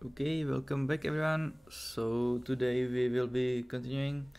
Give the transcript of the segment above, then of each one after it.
Okay, welcome back everyone. So today we will be continuing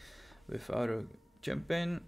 with our campaign.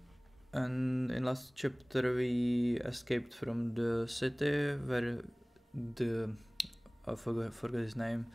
And in last chapter we escaped from the city where the I forgot, forgot his name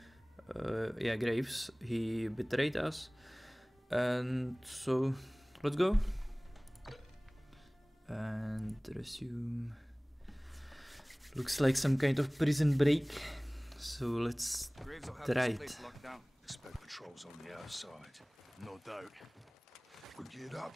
uh, yeah Graves. He betrayed us. And so let's go. And resume. Looks like some kind of prison break so let's try will have Right. this place locked down. Expect patrols on the outside. No doubt. We're geared up.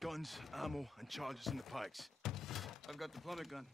Guns, ammo, and charges in the pikes. I've got the plummet gun.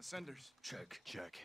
Ascenders. Check. Check.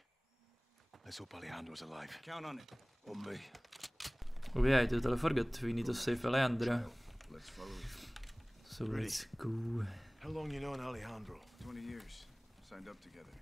Let's hope Alejandro's alive. Count on it. On me. oh yeah I totally forgot we need to save Alejandro. Let's follow it. so Ready. let's go How long you known Alejandro? 20 years. Signed up together.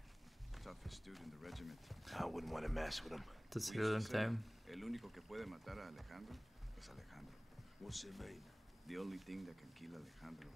Toughest dude in the regiment. I wouldn't want to mess with him. that's a We really long used to say, time El único que puede matar a Alejandro es Alejandro. What's it mean? The only thing that can kill Alejandro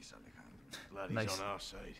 is Alejandro. Glad he's Nice. on our side.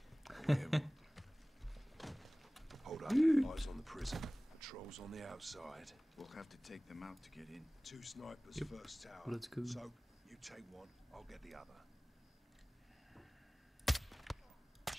Hold up. Eyes on the prison. Patrols on the outside. we'll have to take them out to get in. Two snipers Yep. first tower. Let's go. So, you take one, I'll get the other.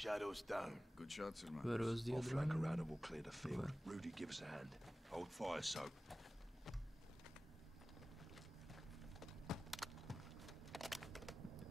Shadows down. Good shots, hermano. where was the I'll other flank one around and we'll clear the field. Where? Rudy, give us a hand. Hold fire, Soap.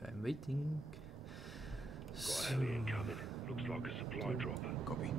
I'm waiting Got so, heli incoming. Looks like a supply drop. Copy.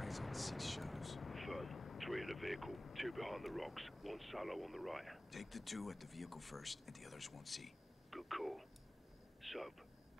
Eyes on six shadows. Firm. Three in the vehicle. Two behind the rocks. One solo on the right. Take the two at the vehicle first, and the others won't see. Good call. Soap.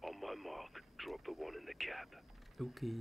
On my mark. Drop the one in the cab. okay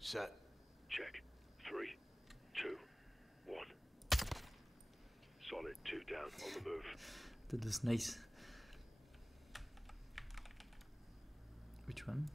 Set. Check. Three, two, one. Solid. Two down. On the move. that was nice which one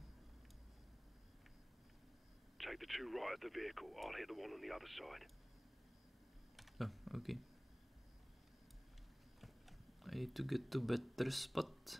Take the two right at the vehicle. I'll hit the one on the other side. oh okay I need to get to better spot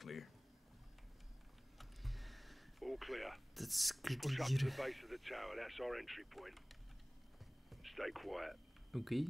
Clear. All clear. that's Push up to the base of the tower. That's our entry point. Stay quiet. okay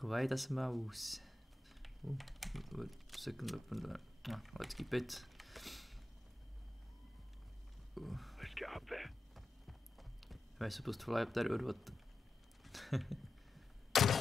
quiet as a mouse oh what second open door ah, let's keep it Let's get up there. Am I supposed to fly up there or what? To-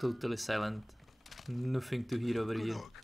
totally silent. Nothing to hear over Good here. luck.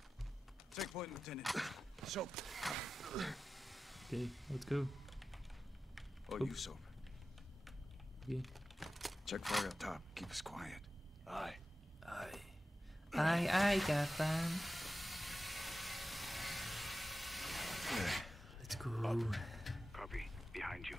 Take point, Lieutenant. Soap. Okay, let's go. Oh, Oop. you, Soap. Okay. Check fire up top. Keep us quiet. Aye. Aye. Aye, aye, Captain. Eh. Let's go. Copy. Behind you.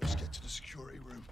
Let's get to the security room.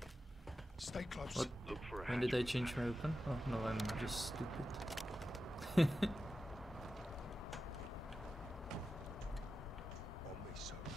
Stay close. What? Look for a When did I change my weapon? Oh no, I'm just stupid. On me, Soap.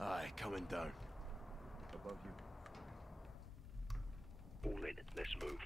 Aye, coming down. Above you. All in. Let's move.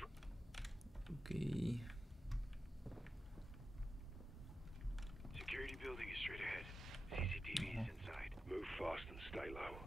Okay. Security building is straight ahead. CCTV is inside. Move fast and stay low.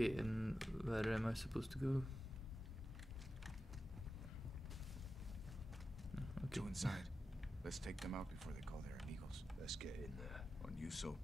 Okay, and where am I supposed to go? Okay. Two inside. Let's take them out before they call their amigos. Let's get in there. On you, so.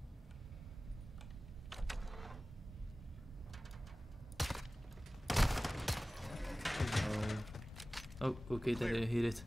Oh, oh okay, they didn't hear it.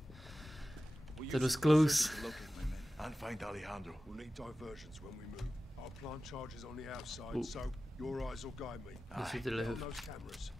That was close. search to locate my men. And find Alejandro. We'll need diversions when we move. I'll plant charges on the outside, Oh. so your eyes will guide me. Yes, Aye. it will Get those cameras.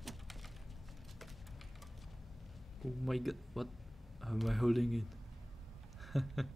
Oh my god, what? How am I holding it?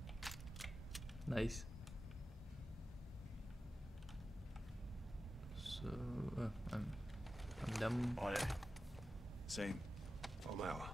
nice. So, uh, I'm, I'm done. On it. Same. I'm out.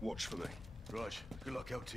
Watch for me. Raj, good luck, LT.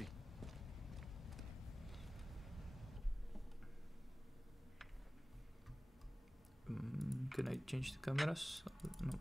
Mm, can I change the cameras? No.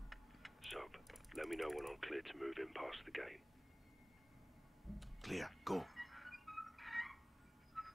Soap. Let me know when I'm clear to move in past the gate. Clear. Go.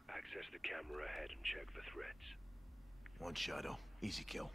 Access the camera ahead and check for threats. One shadow. Easy kill.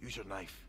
Use your knife.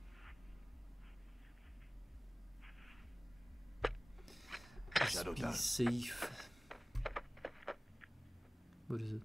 Shadow Be down. safe. What is it?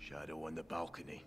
Shadow on the balcony.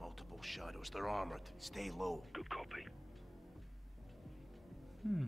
Multiple shadows. They're armored. Stay low. Good copy. Hmm.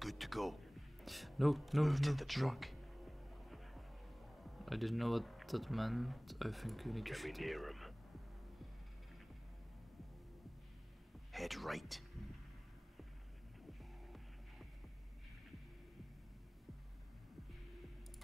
Good to go. No, no, Move no, to the no. truck. I didn't know what that meant. I think you need to Get me near him. Head right.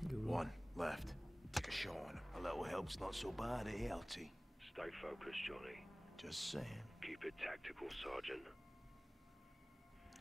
Go. One left. Take a shot on him. A little help's not so bad, eh, LT? Stay focused, Johnny. Just saying. Keep it tactical, Sergeant.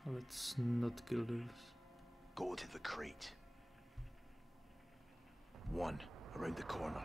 Oh, Let's not kill those. Go to the crate. One around the corner.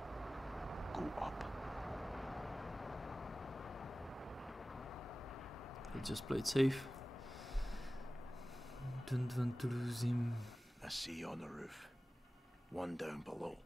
Go up. I just played safe. Don't want to lose him. I see you on the roof. One down below.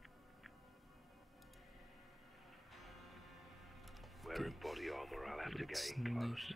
Knife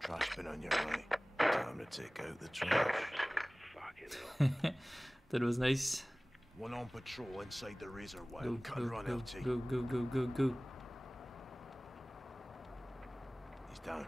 Trash bin on your right. Time to take out the trash. Fucking hell. it. that was nice. One on patrol inside the razor wire. Go, Cut go, run, go, LT. go, go, go, go, go. He's down.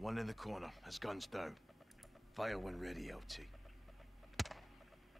One in the corner. His gun's down. Fire when ready, LT.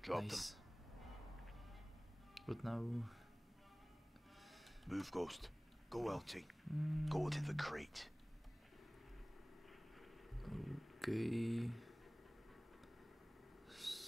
Drop them. nice. But now, Move, Ghost. Go, LT. Go to the crate. okay.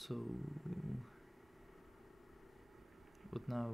So, what now?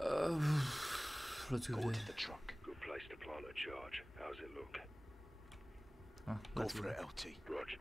Uh, let's go Go to the truck. Good place to plant a charge. How's it look? Ah, Go let's for go. it, LT. Roger.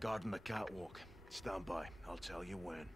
Guarding the catwalk. Stand by. I'll tell you when.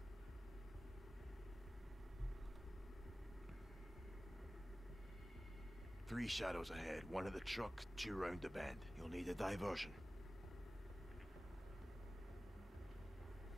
Three shadows ahead. One at the truck, two round the bend. You'll need a diversion.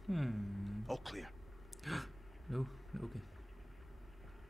Hmm. All clear. No. Okay.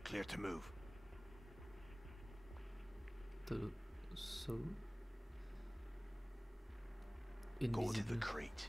Clear to move. That- so. Go to the crate.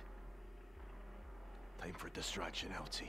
Time for distraction, LT.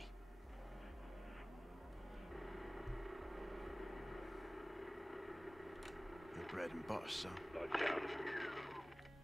Your bread and butter, son.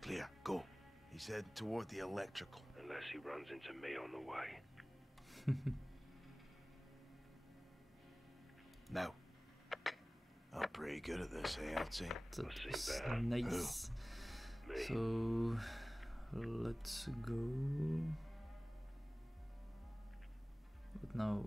Clear. Go. He's heading toward the electrical. Unless he runs into me on the way. Now. I'm pretty good at this, eh, LT? That I've seen was nice. Me. So let's go. But now.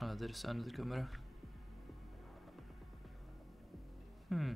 Ah, there's another camera. Hmm.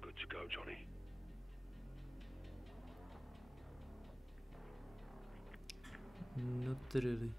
Good to go, Johnny. Not really.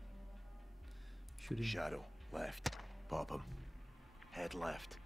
Shooting. Shadow. Left. Pop him. Head left.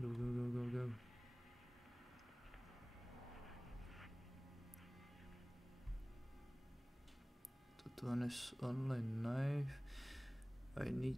Go, go, go, go, go. Is online knife. I need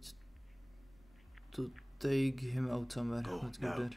to take him out somewhere. Go, Let's go now. there.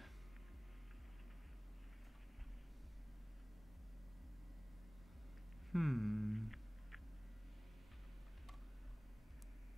Hmm.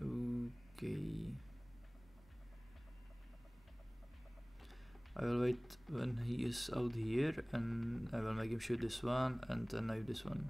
Okay. I will wait when he is out here and I will make him shoot this one and then knife this one.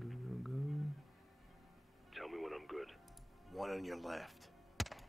Go, go, go. Tell me when I'm good. One on your left.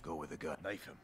Go with the gun. Knife him.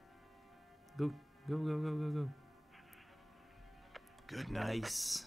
Go, go, go, go, go, go. Good night. Nice.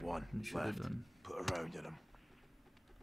One. Left. that. Put a round in him.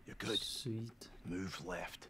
You're good. Sweet. Move left.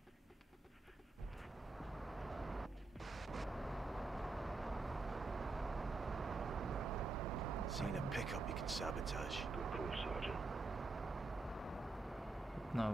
Seen a pickup you can sabotage. Good call, Sergeant. Now?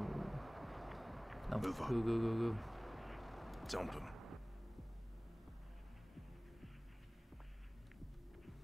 No, Move go, on. go, go, go. Dump him.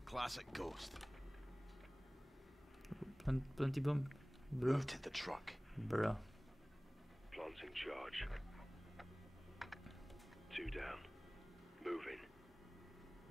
Classic ghost. Plen plenty bump. Bro. Move to the truck. Bruh. Planting charge. Two down. Moving.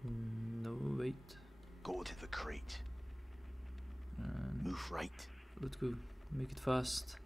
Mm, No, wait. Go to the crate. And Move right. let's go. Make it fast.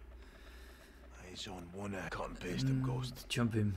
Eyes on one eye. Cut and paste him, Mm, ghost. Jump him.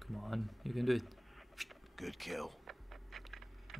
Come on, you can do it. Good kill.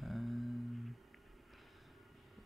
And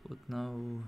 what now?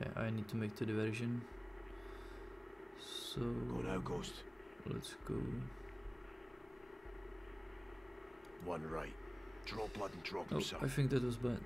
Yeah, I need to make the diversion. So Go now, ghost. let's go. One right. Draw blood and drop Oh, himself. I think that was bad.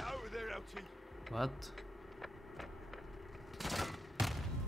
Out there, LT. What?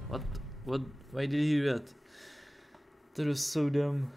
What? What? Why did he do that? That was so dumb.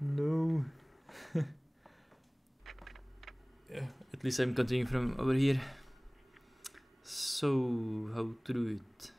No. yeah, at least I'm continuing from over here. So, how to do it?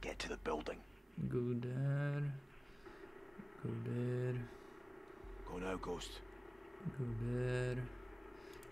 Get to the building. Go there. Go there. Go now, ghost. Go there.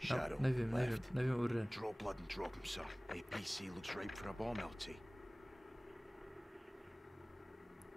Shadow. No, knife him, knife him, left. knife him over. Draw blood and drop himself. APC looks ripe for a bomb, LT.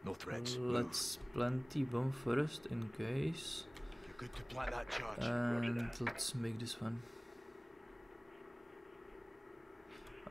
No threats. Let's plenty bomb first in case. You're good to plant that charge. And let's make this one.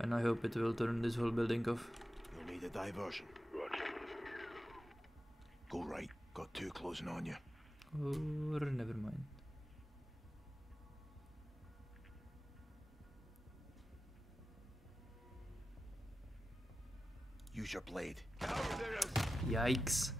And I hope it will turn this whole building off. You'll need a diversion. Roger. Go right. Got two closing on you. Or Use your blade. Yikes.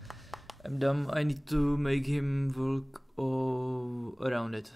I'm dumb. I need to make him walk oh, around it.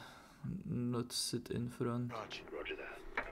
Not sit in front. Raj, Roger that.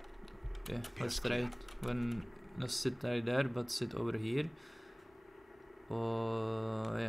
Yeah, let's try it. When not sit right there, but sit over here. Oh yeah,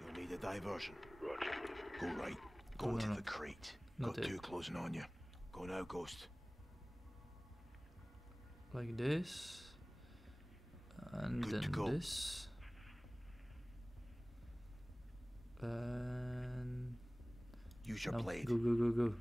you'll need a diversion. Roger. Go right. Go Oh, to no. the crate. Not Got it. two closing on you. Go now, ghost. like this. And Good then go. this. And Use your no, blade. go go go go.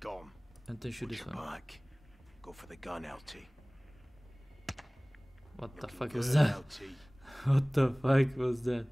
Gone. And then shoot this one. back. Go for the gun, LT. What the Looking fuck was that? LT. What the fuck was that?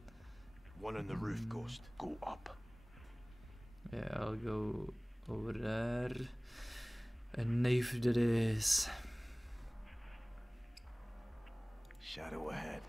One on the roof, Mm. ghost. Go up. Yeah, I'll go over there. And knife that is. Shadow ahead.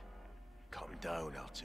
Come down, LT.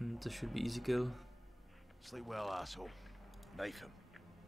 And mm, this should be easy kill. Sleep well, asshole. Knife him.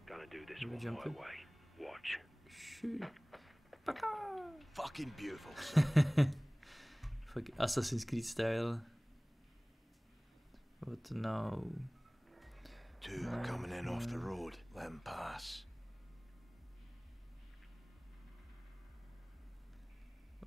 Gonna do this Are we one my jumping? way. Watch. Shoot. Fucking beautiful, son. Fuck Assassin's Creed style. What now? Two Knife coming in off the him. road. Let 'em pass.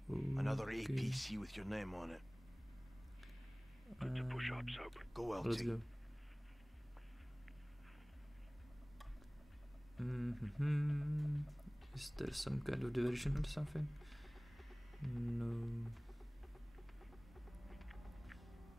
Another Okay, APC with your name on it. Good to push up, soap. Go, LT. Let's go. hmm Is there some kind of diversion or something? No.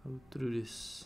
How to do this?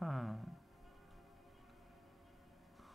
Huh.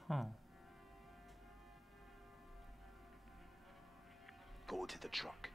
Huh. Go to the truck.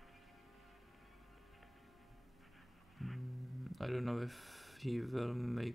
Mm, I don't know if he will make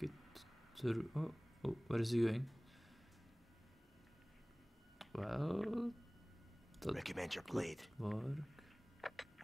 it through. Oh, oh, where is he going? Well, Recommend your blade. work.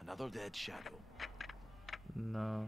Another dead shadow. No.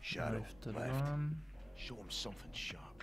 Shadow. That left. Show him something sharp.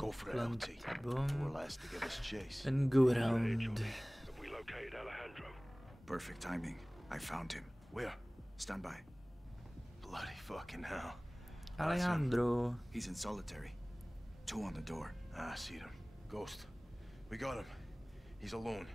Go for it, plant LT. the Four bomb. less to give us chase. And go around. Have we located Alejandro? Perfect timing. I found him. Where? Stand by. Bloody fucking hell. Alejandro. He's in solitary. Two on the door. Ah, I see him. Ghost. We got him. He's alone.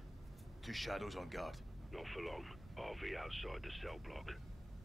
Two shadows on guard. Not for long. RV outside the cell block.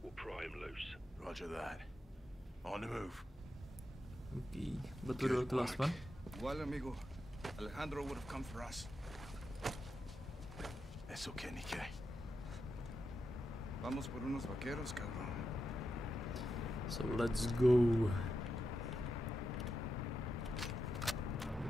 We'll pry him loose. Roger that. On the move. Okay, what about the last one? Igual, amigo. Alejandro would have come for us. Eso que ni que. Vamos por unos vaqueros, cabrón. So let's go.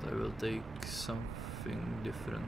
But I will take something different.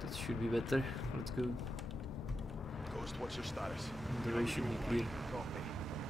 That should be better. Let's go. Ghost, what's your status? The way should be clear.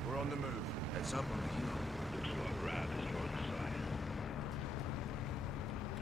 We're on the move. Heads up on the hill. Looks like Rav is alongside.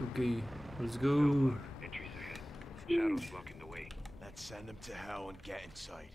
Okay, let's go. Entries ahead. Shadows blocking the way. Let's send them to hell and get inside.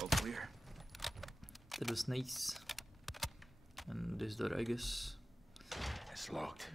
All clear. That was nice. And this door, I guess. It's locked.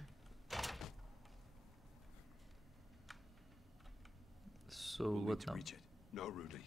So We'll need what to now? reach it. No, Rudy.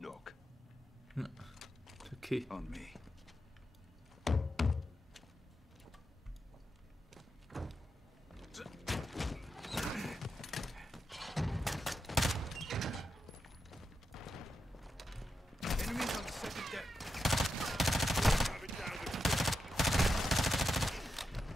Knock. Okay. On me. Enemies on the second deck.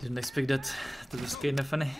Didn't expect that. That was kinda funny.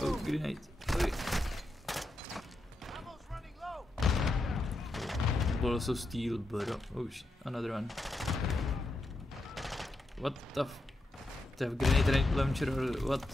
oh, grenade. Oi. Also steal, but uh, oh, sh another one. What the? F they have grenade launcher or what?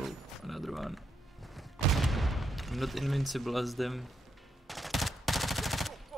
Oh, another one. I'm not invincible as them.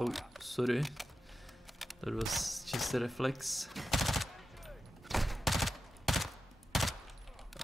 Oh, sorry. That was just a reflex.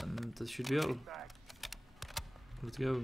And that should be all. Let's go.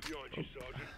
Coming up behind you, Sergeant.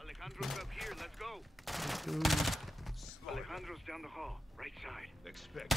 Alejandro's up here. Let's go. Let's go. Alejandro's down the hall, right side. Expect.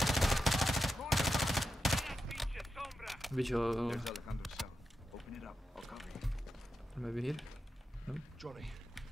Which hole? There's Alejandro's cell. Open it up. I'll cover you. Maybe here? Johnny,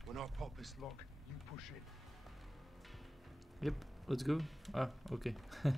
when I pop this lock, you push in. Yep, let's go. Ah, okay.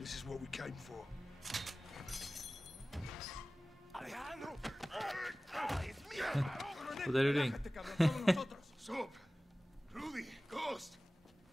This is what we came for. What are you doing? Soap! Rudy! Ghost!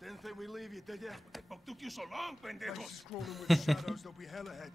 Didn't think we'd leave you, did ya? What the fuck took you so long, pendejos? crawling with shadows, there'll be hell ahead.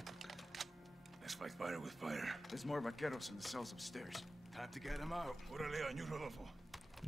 Let's fight fire with fire. There's more vaqueros in the cells upstairs. Time to get them out. Orale on you, Rodolfo.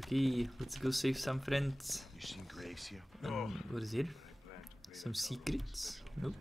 Okay, let's go save some friends. You seen Graves here? Um, what is here? Some secrets? Nope.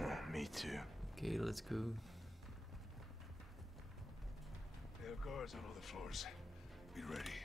Oh, me too. Okay, let's go. There are guards on all the floors. Be ready.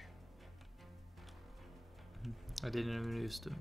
Hmm. I didn't even use them.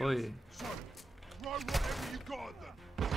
Oi. Throw whatever you got them.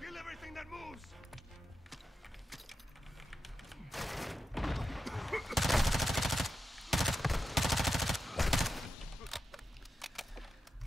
Kill everything that moves.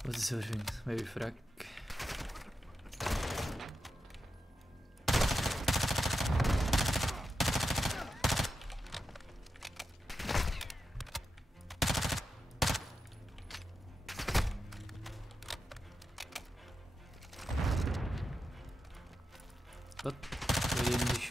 What is everything? Maybe frack.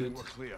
Shoot?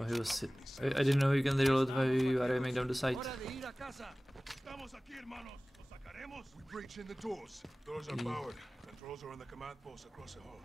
Oh, he was sit. I, I didn't know you can reload while you are aiming down the sight. Estamos aquí, hermanos. Los sacaremos. We breach in the doors. Doors are Mm. powered. Controls are in the command post across the hall.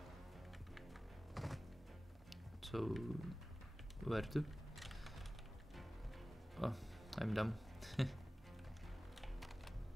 So, where to? Oh, I'm dumb.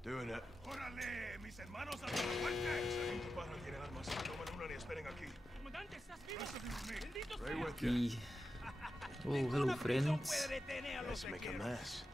Doing it. Órale, mis hermanos a armas. Tomen una y esperen aquí. Oh, hello friends. Let's make a mess.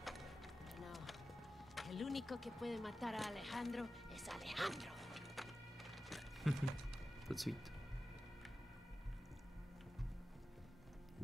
No. El único que puede matar a Alejandro es Alejandro. That's sweet.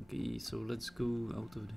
Okay, so let's go out of there.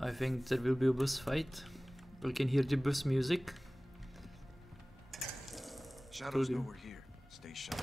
I think there will be a boss fight. We can hear the bus music. Shadows know we're here. Stay sharp.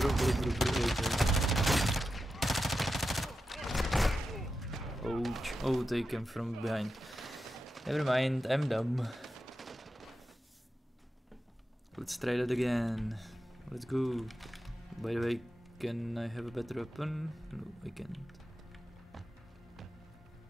Bro, bro, bro, bro, bro. Ouch. Oh, they came from behind. Never mind, I'm dumb. Let's try that again. Let's go. By the way, can I have a better weapon? No, I can't.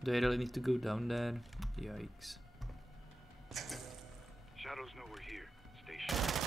Do I really need to go down there? Yikes. Shadows know we're here. Stay sharp.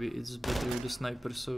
Maybe it's better with the sniper so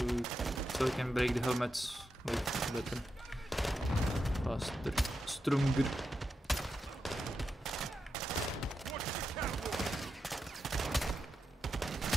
so I can break the helmets like better. Faster. Stronger.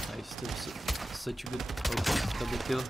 Nice, that's such a good oh, double kill.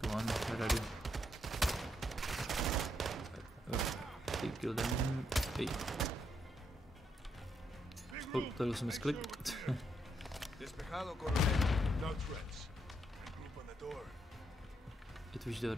Come on, where are you? Oh, they them. Hey. Oh, that was a misclick. Despejado, Coronel. No threats. Group on the door. It was door.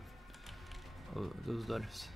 Oh, those doors.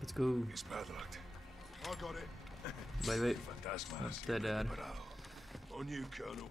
Let's go. It's padlocked. I got it. By the way, Fantasma. not dead uh, there. On you, Colonel.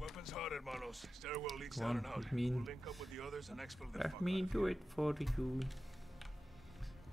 Weapons hot, hermanos. Stairwell leads Come down on, and out. let me. We'll link up with the others and exfil the Let fuck me do it for you.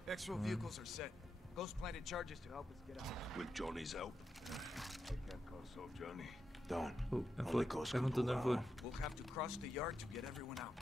Exfil vehicles um. are set. Ghost planted charges to help us get out. With Johnny's help. I can't call so Johnny. Don't. Oh, en Only voor. Ghost Hij can komt er pull dan that We'll have to cross the yard to get everyone out.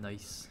Nice.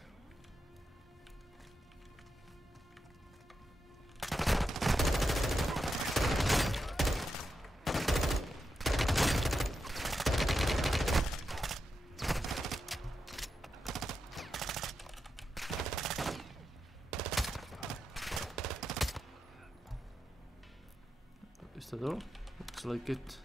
Is that all? Looks like it.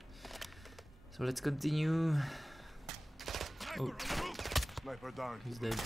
So let's continue. Oh, down. he's dead.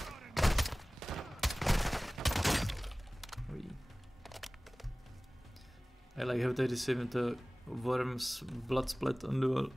I like how they receive the worms blood splat on the wall.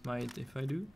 mind if I do.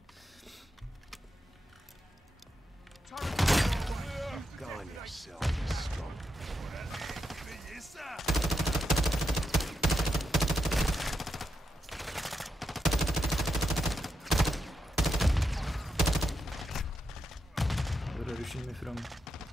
Where are you me from?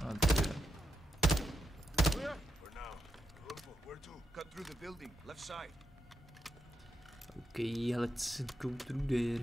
Ah, there. For now. Where to? Cut through the building, left side. Okay, let's go through there.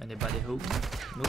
Anybody home? Nope.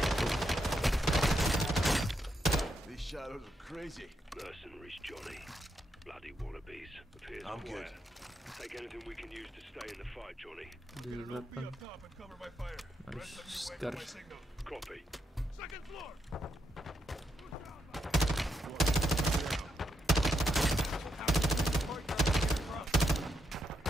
These shadows are crazy. Mercenaries, Johnny. Bloody wannabes. Appears I'm quiet. good. Take anything we can use to stay in the fight, Johnny. This Get an weapon. up top and cover my fire. Nice Rest of you wait for my scarf. signal. Copy. Second floor.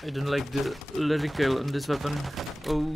I don't like the lyrical on this weapon. Oh.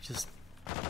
Just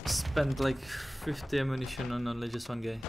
spent like 50 ammunition on only just one guy.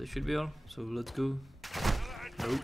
And that should be all. So let's go. Nope.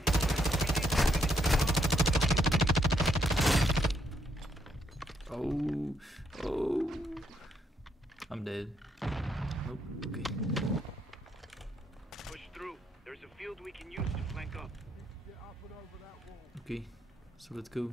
Oh, oh. I'm dead. Nope. Okay. Push through. There's a field we can use to flank up. Okay, so let's go.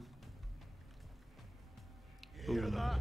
You hear Boom. that?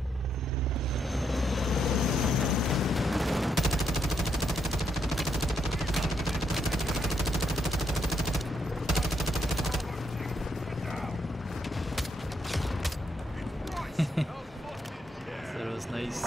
That was nice.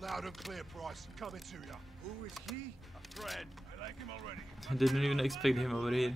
Loud and clear, Price. Coming to you. Who is he? A friend. I like him already. I didn't even expect him over here.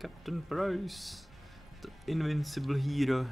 Captain Price, the invincible hero.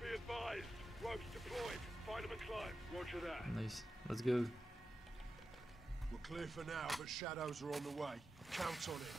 Be advised. Ropes deployed. Find him and climb. Roger that. Nice. Let's go. We're clear for now, but shadows are on the way. Count on it.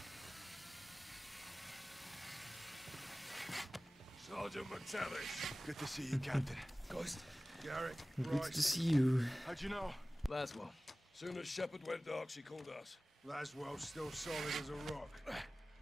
Sergeant MacTavish. Good to see you, Captain. Ghost. Garrick. Good Price. to see you. How'd you know? Laswell. Soon as Shepherd went dark, she called us. Laswell's still solid as a rock.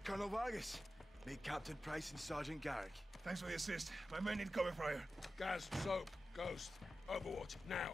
Colonel Vargas. Meet Captain Price and Sergeant Garrick. Thanks for the assist. My men need cover fire. Gaz, soap, ghost. Overwatch, now.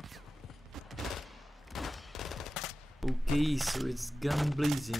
Okay, so it's gun blazing.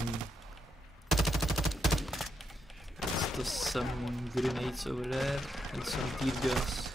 Let's toss some grenades over there and some tear gas.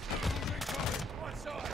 Right side.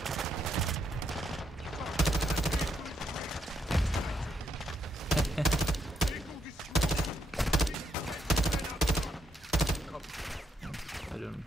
I don't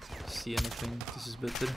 see anything. This is better.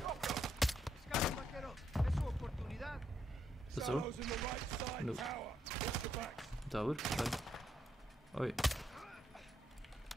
That's all? The right No. tower. Watch the backs. Oi.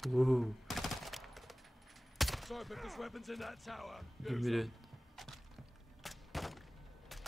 Whoa. Soap, if there's weapons in that tower. Give me that.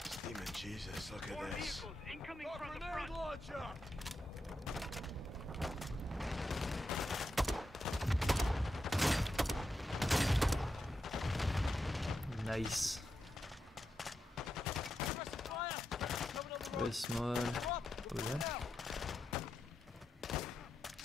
Steaming Jesus, look More vehicles incoming from the front. Nice. Where's more? Over there?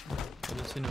I don't see no.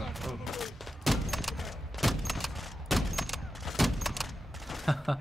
Oh.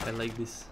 I like this.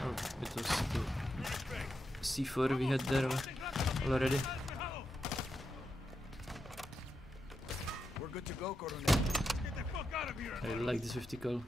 Oh, it was the C4 we had there already. I like this 50 cal.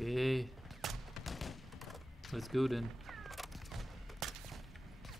Okay. Let's go then.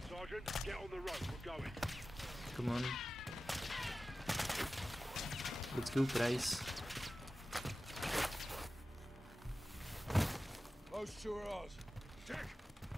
Sergeant, get on the road. We're going. Come on. Let's go, Price. Those two are ours. Check.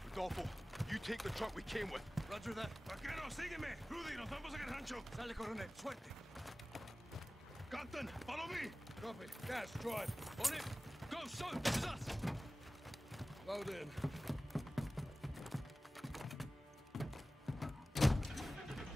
Rodolfo, you take the truck we came with. Roger that. Vaquero, sígueme. Rudy, nos vamos a Rancho. Sale, Coronel. Suerte. Captain, follow me. Copy. Gaz, drive. On it. Go, so, this is us. Load in.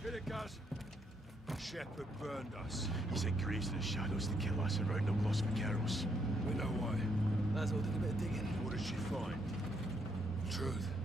Hit it, Gaz. Shepherd burned us. He sent Graves to the shadows to kill us and around the Los Vaqueros. We know why. Laswell did a bit of digging. What did she find? Truth.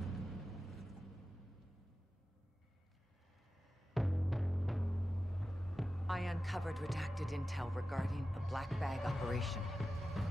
Uncovered redacted intel regarding a black bag operation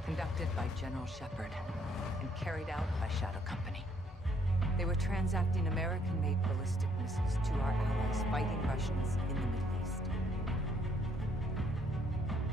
conducted by General Shepherd and carried out by Shadow Company. They were transacting American-made ballistic missiles to our allies fighting Russians in the Middle East.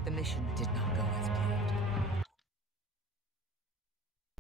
The mission did not go as planned.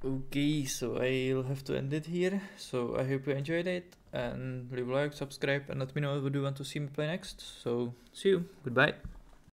Okay, so I'll have to end it here. So I hope you enjoyed it and leave a like, subscribe, and let me know what you want to see me play next. So see you. Goodbye.